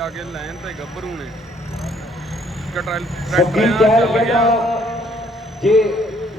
ਜੀ ਕੇ ਲਾਈਨ ਤੇ ਗੱਭਰੂ ਨੇ। ਟਰੈਕਟਰ ਚੱਲ ਗਿਆ ਜੇ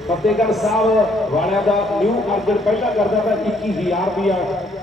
ਫਤਿਹਗੜ੍ਹ ਸਾਹਿਬ ਵਾਲਿਆਂ ਦਾ ਨਿਊ ਅਰਜਨ ਪਹਿਲਾਂ ਕਰਦਾ ਤਾਂ 21000 ਰੁਪਇਆ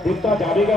ਦਿੱਤਾ ਜਾਵੇਗਾ।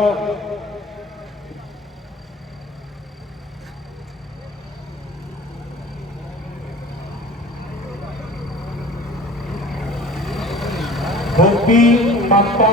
ਗੋਪੀ ਪਾਪਾ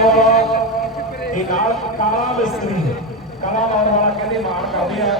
ਦੇ ਨਾਲ ਕਾਲਾ ਮਿਸਤਰੀ ਕਾਲਾ ਲਾਉਣ ਵਾਲਾ ਕਹਿੰਦੇ ਮਾਣ ਕਰਦੇ ਆ।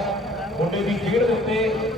ਮੁੰਡੇ ਦੀ ਖੇਡ ਦੇ ਉੱਤੇ।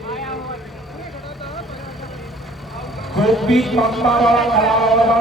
ਗੋਪੀ ਪੰਪਾ ਵਾਲਾ ਕਲਾ ਵਾਲਾ।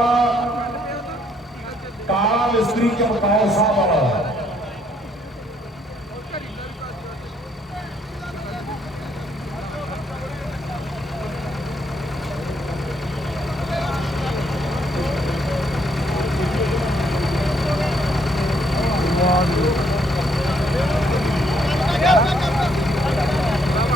ਕਾਲਾ ਮਿਸਤਰੀ ਚਮਕੌਰ ਸਾਹਿਬ ਵਾਲਾ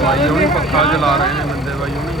ਭਾਈ ਹੁਣੀ ਪੱਖਾ ਚਲਾ ਰਹੇ ਨੇ ਬੰਦੇ ਭਾਈ ਹੁਣੀ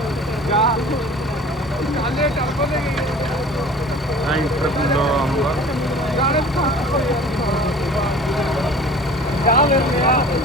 ਐਂਟਰ ਪੂਲਾ ਆਉਂਗਾ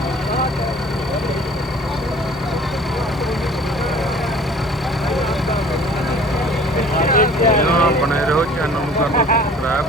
ਇਹਨਾਂ ਬਣੇ ਰਹੋ ਚੈਨਲ ਨੂੰ ਕਰ ਦਿਓ ਸਬਸਕ੍ਰਾਈਬ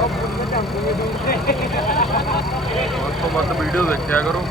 ਵੱਧ ਤੋਂ ਵੱਧ ਵੀਡੀਓ ਦੇਖਿਆ ਕਰੋ।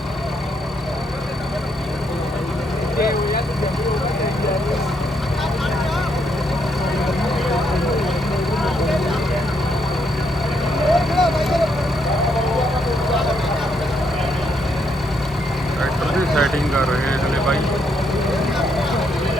ਟਰੈਕਟਰ ਦੀ ਸੈਟਿੰਗ ਕਰ ਰਹੇ ਨੇ ਹਲੇ ਬਾਈ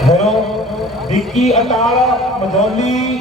ਹੈਲੋ ਵਿੱਕੀ ਅਕਾਲ ਮਦੌਲੀ ਲੱਕੀ ਬਾਈ ਵੀ ਖੜਾ ਹੋਇਆ ਵਿੱਕੀ ਅਕਾਲ ਮਦੌਲੀ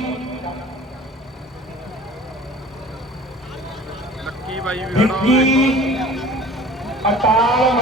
ਲੱਕੀ ਬਾਈ ਵੀ ਆ ਤਾਰ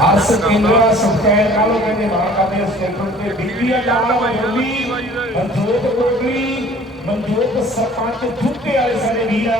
ਹਰਸ check ਕਰਦਾ। ਕੇਂਦਰ ਕਰ ਲਓ ਕਹਿੰਦੇ ਮਾਰ ਕਰਦੇ ਸਟੇਟਮੈਂਟ ਤੇ ਵਿੱਕੀ ਅਕਾਲ ਮਦੌਲੀ ਮਨਜੋਤ ਕੋਟਲੀ ਮਨਜੋਤ ਸਰਪੰਚ ਜੁੱਤੇ ਵਾਲੇ ਸਾਡੇ ਵੀਰ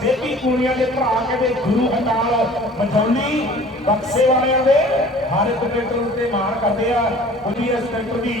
ਸੇਤੀ ਕੁੜੀਆਂ ਦੇ ਭਰਾ ਕਹਿੰਦੇ ਗੁਰੂ ਅਕਾਲ। ਮਦੌਲੀ ਬਕਸੇ ਵਾਲਿਆਂ ਦੇ ਹਰ ਇੱਕ ਟਰੈਕਟਰ ਤੇ ਮਾਰ ਕਰਦੇ ਆ। ਉਹਦੀ ਇਸ ਟਰੈਕਟਰ ਦੀ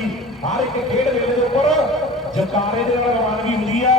ਹਰ ਇੱਕ ਖੇਡ ਵੇਲੇ ਦੇ ਉੱਪਰ ਜਕਾਰੇ ਦੇ ਨਾਲ ਰਵਾਨਗੀ ਹੁੰਦੀ ਆ।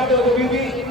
ਸਾਈਡਾਂ ਤੇ ਉਦੋਂ ਵੀ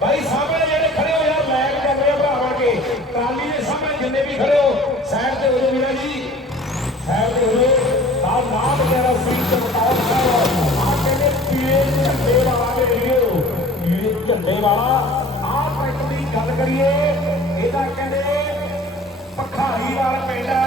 ਭਾਈ ਸਾਹਮਣੇ ਜਿਹੜੇ ਖੜੇ ਹੋ ਯਾਰ ਲਾਈਨ ਕਰ ਰਹੇ ਆ ਕੇ ਟਰਾਲੀ ਦੇ ਸਾਹਮਣੇ ਜਿੰਨੇ ਵੀ ਖੜੇ ਹੋ, ਸਾਈਡ ਤੇ ਹੋ ਜਾਓ ਵੀਰਾ ਜੀ। ਸਾਈਡ ਤੇ ਹੋ ਜਾਓ। ਆ ਨਾਮ ਤੇਰਾ ਸ੍ਰੀ ਚਮਕਾਉ ਸਾਹਿਬ। ਆ ਕਹਿੰਦੇ ਪੀਏ ਝੰਡੇ ਵਾਲਾ ਦੇ ਵੀਡੀਓ। ਪੀਏ ਝੰਡੇ ਵਾਲਾ। ਆ ਟਰੈਕਟਰ ਦੀ ਗੱਲ ਕਰੀਏ, ਇਹਦਾ ਕਹਿੰਦੇ ਪਖਾਰੀ ਵਾਲਾ ਪਿੰਡ ਹੈ।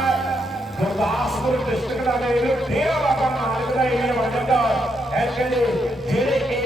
ਗੁਰਦਾਸਪੁਰ ਡਿਸਟ੍ਰਿਕਟ ਦਾ ਏਰੀਆ ਡੇਰਾ ਬਾਬਾ ਨਾਨਕ ਦਾ ਏਰੀਆ ਬਣ ਜਾਂਦਾ। ਹੈ ਕਹਿੰਦੇ ਜਿਹੜੇ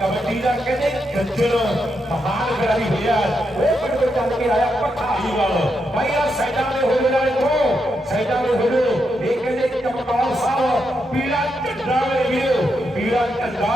ਕਬੱਡੀ ਦਾ ਕਹਿੰਦੇ ਗੱਜਣ ਮਹਾਨ ਖਿਡਾਰੀ ਹੋਇਆ। ਉਹ ਪਿੰਡ ਤੋਂ ਚੱਲ ਕੇ ਆਇਆ ਪਖਾਰੀ ਵਾਲ। ਭਾਈ ਆ ਸਾਈਡਾਂ ਦੇ ਹੋਏ ਨਾਲ ਇੱਥੋਂ, ਸਾਈਡਾਂ ਦੇ ਹੋਏ ਇਹ ਕਹਿੰਦੇ ਚਮਕੌਰ ਸਾਹਿਬ, ਪੀਲਾ ਝੰਡਾ ਵੇ ਵੀਰੋ। ਪੀਲਾ ਝੰਡਾ,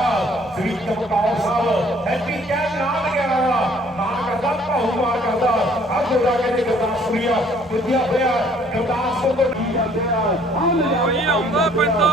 ਸ੍ਰੀ ਚਮਕੌਰ ਸਾਹਿਬ। ਹੈਪੀ ਕਹਿ ਨਾਮ ਲਗਿਆ ਵਾ ਮਾਂ ਕਰਦਾ, ਭਾਉ ਮਾਂ ਕਰਦਾ। ਆ ਜੋੜਾ ਕਹਿੰਦੇ ਗੁਰਦਾਸਪੁਰੀਆ ਵਿਦਿਆ ਹੋਇਆ ਗੁਰਦਾਸਪੁਰ ਤੋਂ ਕੀ ਜਾਂਦੇ ਆ ਆ ਲੈ ਆਉਂਦਾ ਪੈਂਦਾ।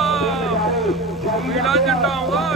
ਪੀਲਾ ਝੰਡਾ ਆਉਂਦਾ।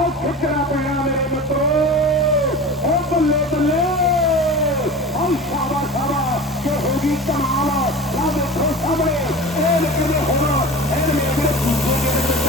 ਉਹ ਖਿੱਚਣਾ ਪੈਣਾ ਮੇਰੇ ਮਿੱਤਰੋ। ਉਹ ਬੱਲੇ ਬੱਲੇ। ਉਹ ਸ਼ਾਬਾ ਸ਼ਾਬਾ, ਕਿ ਹੋ ਗਈ ਕਮਾਲ। ਆ ਦੇਖੋ ਸਾਹਮਣੇ, ਇਹ ਲਿਖਦੇ ਹੁਣ ਇਹ ਮੇਰੇ ਜਿਹੜੇ ਦੂਜੇ ਦੇ ਵਿੱਚ।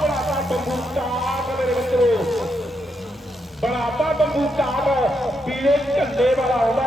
ਬੜਾ ਬੰਬੂ ਚਾਟ ਮੇਰੇ ਮਿੱਤਰੋ ਬਣਾਤਾ ਚਾਟ, ਪੀਲੇ ਝੰਡੇ ਵਾਲਾ ਆਉਂਦਾ।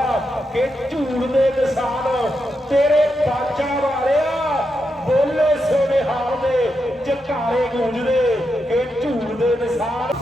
ਕਿ ਝੂੜ ਦੇ ਨਿਸ਼ਾਨ। ਤੇਰੇ ਬਾਚਾ ਵਾਲਿਆ, ਬੋਲੇ ਸੋਨੇ ਹਾਲ ਦੇ, ਜਕਾਰੇ ਗੂੰਜਦੇ, ਕਿ ਝੂੜ ਦੇ ਨਿਸ਼ਾਨ।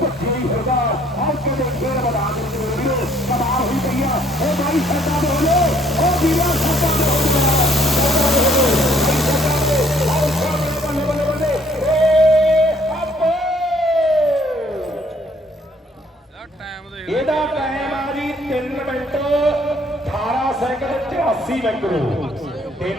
ਭੱਜੀ ਫਿਰਦਾ ਆਹ ਕਿਤੇ ਖੇਡ ਮੈਦਾਨ ਦੇ ਵੀਰੋ। ਕਮਾਲ ਹੋਈ ਪਈ ਉਹ ਬਾਈ ਸੱਟਾਂ ਦੇ ਉਹ ਵੀਰਾਂ ਸੱਟਾਂ ਦੇ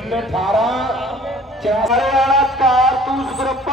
3 18 ਚਾਰੇ ਵਾਲਾ ਕਾਰਤੂਸ ਗਰੁੱਪ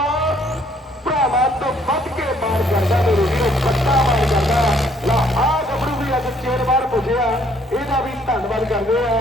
ਭਰਾਵਾਂ ਤੋਂ ਵੱਧ ਕੇ ਮਾਰ ਕਰਦਾ ਮੇਰੇ ਵੀਰੋ ਪੱਟਾ ਮਾਰ ਕਰਦਾ। ਲਾ ਆ ਗੱਭਰੂ ਵੀ ਅੱਜ ਚੇਰ ਬਾਹਰ ਪੁੱਜਿਆ ਇਹਦਾ ਵੀ ਧੰਨਵਾਦ ਕਰਦੇ ਆ।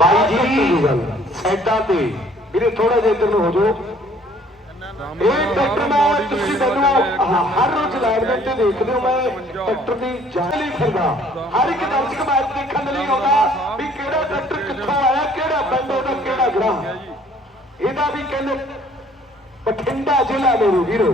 ਬਾਈ ਜੀ ਸਾਈਡਾਂ ਤੇ। ਵੀਰੇ ਥੋੜਾ ਜਿਹਾ ਇੱਧਰ ਨੂੰ ਹੋ ਜਾਓ। ਇਹ ਟਰੈਕਟਰ ਮੈਂ ਤੁਸੀਂ ਮੈਨੂੰ ਹਰ ਰੋਜ਼ ਲਾਈਵ ਦੇ ਉੱਤੇ ਦੇਖਦੇ ਹੋ ਮੈਂ ਟਰੈਕਟਰ ਦੀ ਲਈ ਫਿਰਦਾ। ਹਰ ਇੱਕ ਦਰਸ਼ਕ ਮੈਚ ਦੇਖਣ ਲਈ ਆਉਂਦਾ ਵੀ ਕਿਹੜਾ ਟਰੈਕਟਰ ਕਿੱਥੋਂ ਆਇਆ ਕਿਹੜਾ ਪਿੰਡ ਉਹਦਾ ਕਿਹੜਾ ਗ੍ਰਾਹ ਇਹਦਾ ਵੀ ਕਹਿੰਦੇ ਬਠਿੰਡਾ ਜ਼ਿਲ੍ਹਾ ਮੇਰੇ ਵੀਰੋ।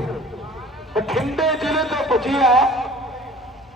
ਬਠਿੰਡੇ ਜ਼ਿਲ੍ਹੇ ਤੋਂ ਪੁੱਜਿਆ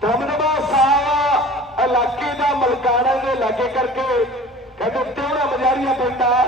ਦਮਦਮਾ ਸਾਹਿਬ ਇਲਾਕੇ ਦਾ ਮਲਕਾਣਾ ਦੇ ਲਾਗੇ ਕਰਕੇ ਕਹਿੰਦੇ ਤਿਉਣਾ ਮਜਾਰੀਆ ਪਿੰਡ ਆ।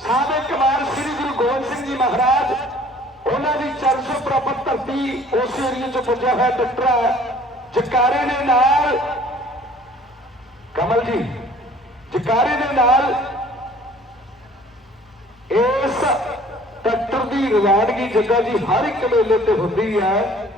ਸਾਬਕ ਕਮਾਲ ਸ੍ਰੀ ਗੁਰੂ ਗੋਬਿੰਦ ਸਿੰਘ ਜੀ ਮਹਾਰਾਜ, ਉਹਨਾਂ ਦੀ ਚਰਨ ਪ੍ਰਾਪਤ ਧਰਤੀ ਉਸ ਏਰੀਏ ਚ ਪੁੱਜਿਆ ਹੋਇਆ ਟਰੈਕਟਰ ਜਕਾਰੇ ਦੇ ਨਾਲ ਕਮਲ ਜੀ, ਜਕਾਰੇ ਦੇ ਨਾਲ ਇਸ ਟਰੈਕਟਰ ਦੀ ਰਵਾਨਗੀ ਜੱਗਾ ਜੀ ਹਰ ਇੱਕ ਮੇਲੇ ਤੇ ਹੁੰਦੀ ਹੈ।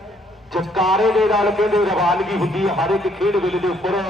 ਜਕਾਰੇ ਦੇ ਨਾਲ ਕਹਿੰਦੇ ਰਵਾਨਗੀ ਹੁੰਦੀ ਹੈ, ਹਰ ਇੱਕ ਖੇਡ ਵੇਲੇ ਦੇ ਉੱਪਰ।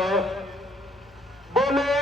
ਬੋਲੇ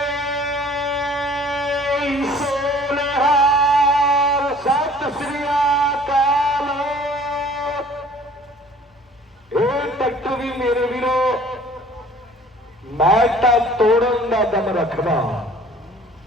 ਮੈਂ ਤਾਂ ਤੋੜਨ ਦਾ ਦਮ ਰੱਖਦਾ।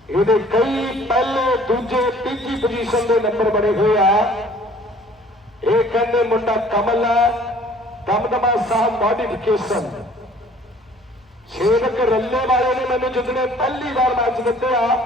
ਇਹਦੇ ਕਈ ਪਹਿਲੇ, ਦੂਜੇ, ਤੀਜੀ ਪੋਜੀਸ਼ਨ ਦੇ ਨੰਬਰ ਬਣੇ ਹੋਏ ਆ। ਇਹ ਕਹਿੰਦੇ ਮੁੰਡਾ ਕਮਲ ਹੈ। ਦਮਦਮਾ ਸਾਹਿਬ ਮੋਡੀਫਿਕੇਸ਼ਨ ਸੇਵਕ ਰੱਲੇ ਵਾਲੇ ਨੇ ਮੈਨੂੰ ਜਿੱਦਣੇ ਪਹਿਲੀ ਵਾਰ ਮੈਚ ਜਿੱਤਿਆ,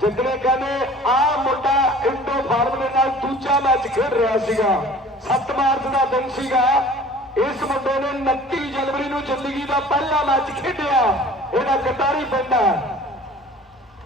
ਜਿੱਦਣੇ ਕਹਿੰਦੇ ਆ ਮੁੰਡਾ ਇੰਡੋ ਫਾਰਮ ਦੇ ਨਾਲ ਦੂਜਾ ਮੈਚ ਖੇਡ ਰਿਹਾ ਸੀਗਾ। 7 ਮਾਰਚ ਦਾ ਦਿਨ ਸੀਗਾ। ਇਸ ਮੁੰਡੇ ਨੇ 29 ਜਨਵਰੀ ਨੂੰ ਜ਼ਿੰਦਗੀ ਦਾ ਪਹਿਲਾ ਮੈਚ ਖੇਡਿਆ। ਇਹਦਾ ਕਟਾਰੀ ਪਿੰਡ ਹੈ।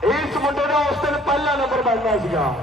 ਇਸ ਮੁੰਡੇ ਦਾ ਉਸ ਦਿਨ ਪਹਿਲਾ ਨੰਬਰ ਬਣਨਾ ਸੀਗਾ।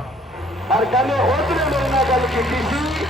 ਪਰ ਕਹਿੰਦੇ ਉਹਨੇ ਮੇਰੇ ਨਾਲ ਗੱਲ ਕੀਤੀ ਸੀ।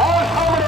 ਆਓ ਸਾਹਮਣੇ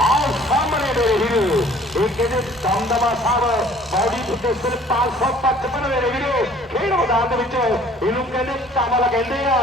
ਆਓ ਸਾਹਮਣੇ ਮੇਰੇ ਵੀਰੋ ਇਹ ਕਹਿੰਦੇ ਦਮਦਮਾ ਸਾਹਿਬ ਬਾਡੀ ਫਿਟਨੈਸ 555 ਮੇਰੇ ਵੀਰੋ। ਖੇਡ ਮੈਦਾਨ ਦੇ ਵਿੱਚ ਇਹਨੂੰ ਕਹਿੰਦੇ ਕਮਲ ਕਹਿੰਦੇ ਆ।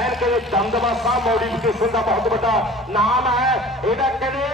ਐਨ ਕਹਿੰਦੇ ਦਮਦਮਾ ਸਾਹਿਬ ਮੋਡੀਫਿਕੇਸ਼ਨ ਦਾ ਬਹੁਤ ਵੱਡਾ ਨਾਮ ਹੈ। ਇਹਦਾ ਕਹਿੰਦੇ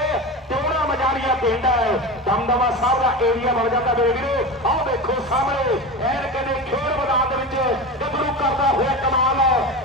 ਟੋੜਾ ਮਜਾਰੀਆ ਪਿੰਡ ਹੈ। ਦਮਦਮਾ ਸਾਹਿਬ ਦਾ ਏਰੀਆ ਬਣ ਜਾਂਦਾ ਮੇਰੇ ਵੀਰੋ। ਆਹ ਦੇਖੋ ਸਾਹਮਣੇ, ਐਨ ਕਹਿੰਦੇ ਖੇਡ ਮੈਦਾਨ ਦੇ ਵਿੱਚ ਗੱਭਰੂ ਕਰਦਾ ਹੋਇਆ ਕਮਾਲ।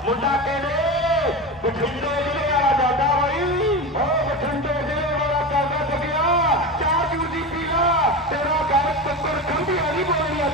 ਮੁੰਡਾ ਕਹਿੰਦੇ, ਬਠਿੰਡੇ ਘਰ ਪੱਤਰ ਖੰਭੀਆਂ ਨਹੀਂ ਬੋਲੀਆਂ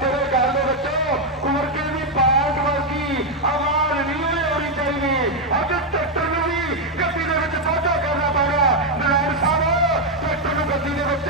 ਤੇਰੇ ਘਰ ਦੇ ਵਿੱਚੋਂ ਕੁਰਕੇ ਦੀ ਪਾਟ ਵਰਗੀ ਆਵਾਜ਼ ਨਹੀਂ ਹੋਣੀ ਚਾਹੀਦੀ। ਅੱਜ ਟਰੈਕਟਰ ਨੂੰ ਵੀ ਗੱਡੀ ਦੇ ਵਿੱਚ ਵਾਧਾ ਕਰਨਾ ਪੈਣਾ। ਨਰਾਇਣ ਸਾਹਿਬ, ਟਰੈਕਟਰ ਨੂੰ ਗੱਡੀ ਦੇ ਵਿੱਚ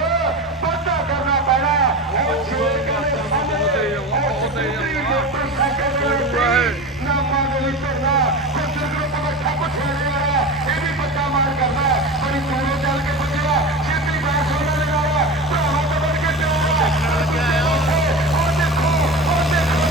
ਵਾਧਾ ਕਰਨਾ ਪੈਣਾ। ਉਹ ਛੇੜ ਕੇ ਸਾਹਮਣੇ ਉਹ ਸਕੂਟਰੀ ਮੋਟਰਸਾਈਕਲ ਦੇ ਵਿੱਚ ਨਾਮਾਂ ਦੇ ਵਿੱਚ ਨਾ ਕੁਝ ਗਰੁੱਪ ਬੈਠਾ ਕੁਛ ਰਿਹਾ ਇਹ ਵੀ ਬੱਚਾ ਮਾਰ ਕਰਦਾ ਬੜੀ ਦੂਰੋਂ ਚੱਲ ਕੇ ਪੁੱਜਿਆ ਛੇਤੀ ਬਾਸ ਉਹਨਾਂ ਦੇ ਨਾਲ ਭਰਾਵਾਂ ਤੋਂ ਵੱਧ ਕੇ ਪਿਆਰ ਉਹ ਦੇਖੋ ਉਹ ਦੇਖੋ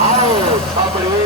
ਆਓ ਸਾਹਮਣੇ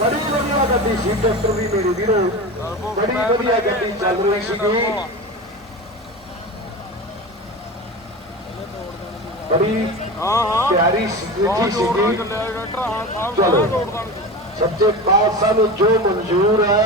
ਬੜੀ ਵਧੀਆ ਗੱਡੀ ਸੀ ਡਾਕਟਰ ਦੀ ਮੇਰੇ ਵੀਰੋ ਬੜੀ ਵਧੀਆ ਗੱਡੀ ਚੱਲ ਰਹੀ ਸੀਗੀ। ਬੜੀ ਹਾਂ ਹਾਂ। ਪਿਆਰੀ ਸਿੱਧੀ ਸੀਗੀ ਚਲੋ। ਸੱਚੇ ਪਾਤਸ਼ਾਹ ਨੂੰ ਜੋ ਮਨਜ਼ੂਰ ਹੈ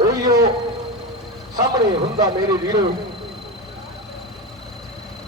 ਉਹੀ ਉਹ ਸਾਹਮਣੇ ਹੁੰਦਾ ਮੇਰੇ ਵੀਰੋ।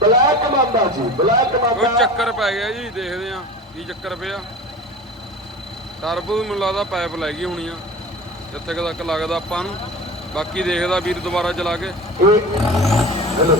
ਬਲੈਕ ਮਾਤਾ ਜੀ ਬਲੈਕ ਉਹ ਮਾਤਾ ਚੱਕਰ ਪੈ ਗਿਆ ਜੀ ਦੇਖਦੇ ਆ ਕੀ ਚੱਕਰ ਪਿਆ। ਟਰਬੋ ਮੈਨੂੰ ਲੱਗਦਾ ਪਾਈਪ ਲੈ ਗਈ ਹੋਣੀ ਆ। ਜਿੱਥੇ ਤੱਕ ਲੱਗਦਾ ਆਪਾਂ ਨੂੰ ਬਾਕੀ ਦੇਖਦਾ ਵੀਰ ਦੁਬਾਰਾ ਚਲਾ ਕੇ ਹੈਲੋ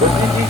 ਗੱਡੀ ਜੀ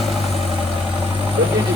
ਗੱਡੀ ਜੀ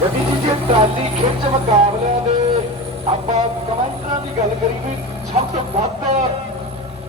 ਗੱਡੀ ਜੀ ਜੇ ਟਰਾਲੀ ਖਿੱਚ ਮੁਕਾਬਲਿਆਂ ਦੇ ਆਪਾਂ ਕਮੈਂਟਰਾਂ ਦੀ ਗੱਲ ਕਰੀ ਵੀ ਸਭ ਤੋਂ ਵੱਧ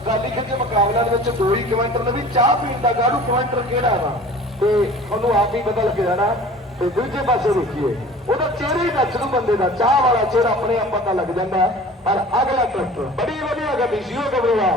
ਟਰਾਲੀ ਖਿੱਚ ਮੁਕਾਬਲਿਆਂ ਦੇ ਵਿੱਚ ਦੋ ਹੀ ਕਮੈਂਟਰ ਨੇ ਵੀ ਚਾਹ ਪੀਣ ਦਾ ਗਾੜੂ ਕਮੈਂਟਰ ਕਿਹੜਾ ਵਾ ਤੇ ਤੁਹਾਨੂੰ ਆਪ ਹੀ ਪਤਾ ਲੱਗ ਜਾਣਾ ਤੇ ਦੂਜੇ ਪਾਸੇ ਰੁਕੀਏ ਉਹਦਾ ਚਿਹਰਾ ਹੀ ਨੱਚ ਨੂੰ ਬੰਦੇ ਦਾ, ਚਾਹ ਵਾਲਾ ਚਿਹਰਾ ਆਪਣੇ ਆਪ ਪਤਾ ਲੱਗ ਜਾਂਦਾ। ਪਰ ਅਗਲਾ ਟਰੈਕਟਰ ਬੜੀ ਵਧੀਆ ਗੱਡੀ ਸੀ ਉਹ ਗੱਭਰੂਆ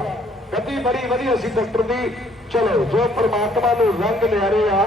ਗੱਡੀ ਬੜੀ ਵਧੀਆ ਸੀ ਟਰੈਕਟਰ ਦੀ। ਚਲੋ, ਜੋ ਪਰਮਾਤਮਾ ਨੂੰ ਰੰਗ ਲਿਆਰੇ ਆ।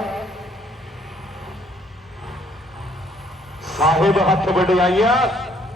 ਸਾਹਿਬ ਹੱਥ ਵਡਿਆਈਆਂ।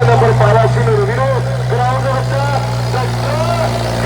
ਨੰਬਰ 12 ਸੀ ਮੇਰੇ ਵੀਰੋ, ਗਰਾਊਂਡ ਦੇ ਵਿੱਚ ਡਾਕਟਰ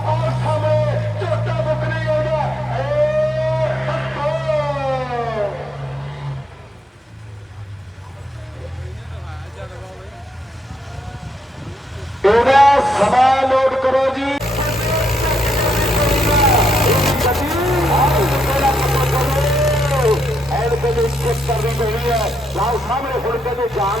ਕਰਨੀ ਪੈਣੀ ਹੈ। ਲਾਓ ਸਾਹਮਣੇ ਹੁਣ ਕਹਿੰਦੇ ਜਾਨ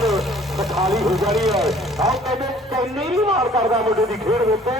ਬਖਾਲੀ ਹੋ ਜਾਣੀ ਹੈ। ਆਓ ਕਹਿੰਦੇ ਕੈਨੀ ਨਹੀਂ ਮਾਰ ਕਰਦਾ ਮੁੰਡੇ ਦੀ ਖੇਡ ਉੱਤੇ।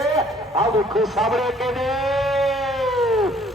ਆਹ ਦੇਖੋ ਸਾਹਮਣੇ ਕਹਿੰਦੇ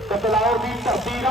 ਕਤਲੌਰ ਦੀ ਧਰਤੀ ਦਾ।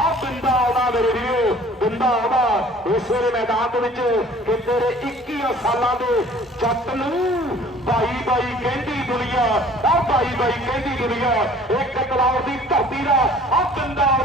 ਆ ਬਿੰਦਾ ਆਉਂਦਾ ਮੇਰੇ ਵੀਰੋ, ਬਿੰਦਾ ਆਉਂਦਾ। ਇਸ ਵੇਲੇ ਮੈਦਾਨ ਦੇ ਵਿੱਚ ਕਿ ਤੇਰੇ 21 ਸਾਲਾਂ ਦੇ ਜੱਟ ਨੂੰ ਬਾਈ ਬਾਈ ਕਹਿੰਦੀ ਦੁਨੀਆ ਆ ਬਾਈ ਬਾਈ ਕਹਿੰਦੀ ਦੁਨੀਆ। ਇਹ ਕਤਲੌਰ ਦੀ ਧਰਤੀ ਦਾ ਆ ਬਿੰਦਾ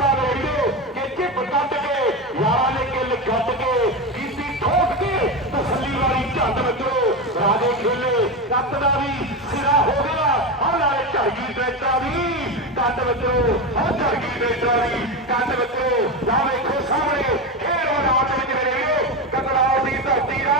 ਝੜਗੀ ਟਰੈਕਟਰਾਂ ਕੱਟ ਵਿੱਚੋਂ ਆ ਝੜਗੀ ਟਰੈਕਟਰਾਂ ਦੀ ਕੱਟ ਵਿੱਚੋਂ ਆ ਵੇਖੋ ਸਾਹਮਣੇ, ਖੇਡ ਮੈਦਾਨ ਵਿੱਚ ਮੇਰੇ ਵੀਰੋ ਕਤਲਾਉ ਦੀ ਧਰਤੀ ਦਾ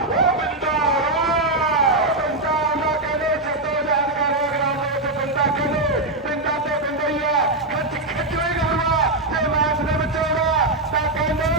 ਉਹ ਬਿੰਦਾ ਬਿੰਦਾ ਦਾ ਕਹਿੰਦੇ, ਜਿੱਤੋ ਯਾਦ ਕਰੋ ਗਰਾਉਂਡ ਵਿੱਚ ਬਿੰਦਾ ਕਹਿੰਦੇ ਬਿੰਦਾ ਤੇ ਪਿੰਡ ਹੀ ਆ। ਖਿੱਚ ਖਿੱਚ ਹੋਈ ਗਰਵਾ ਜੇ ਮੈਚ ਦੇ ਵਿੱਚ ਆਉਣਾ ਤਾਂ ਕਹਿੰਦੇ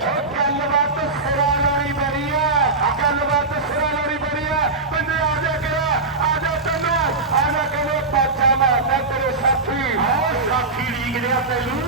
ਉਹ ਗੱਲਬਾਤ ਸਿਰਾ ਲੋੜੀ ਬਣੀ ਆ, ਗੱਲਬਾਤ ਸਿਰਾ ਲੋੜੀ ਬਣੀ ਆ। ਬੰਦੇ ਆ ਜਾ ਕਰਾ ਆ ਜਾ ਤੈਨੂੰ ਆ ਜਾ ਕਹਿੰਦੇ ਪਾਚਾ ਮਾਰਦਾ ਤੇਰੇ ਸਾਥੀ ਆਹ ਸਾਥੀ ਲੀਗ ਦੇ ਤੈਨੂੰ।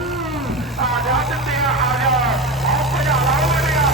ਆ ਜਾ ਤੇ ਆ ਜਾ। ਆ ਭਜਾ ਲਾਉਂਦੇ ਆ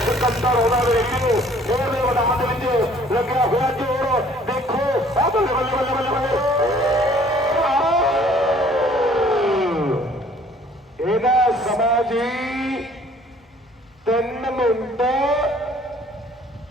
ਸਿਕੰਦਰ ਉਹਦਾ ਮੇਰੇ ਵੀਰੋ ਉਹਦੇ ਮੈਦਾਨ ਦੇ ਵਿੱਚ ਲੱਗਿਆ ਹੋਇਆ ਜੋਰ ਦੇਖੋ ਆ ਬੱਲੇ ਬੱਲੇ ਬੱਲੇ ਬੱਲੇ ਬੱਲੇ ਇਹਦਾ ਸਮਾਂ ਜੀ 3 ਮਿੰਟ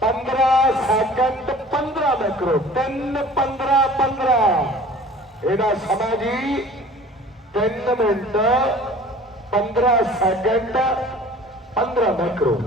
15 ਸੈਕਿੰਡ 15 ਮੈਕਰੋ 3 15 15 ਇਹਦਾ ਸਮਾਂ ਜੀ 3 ਮਿੰਟ 15 ਸੈਕਿੰਡ 15 ਮੈਕਰੋ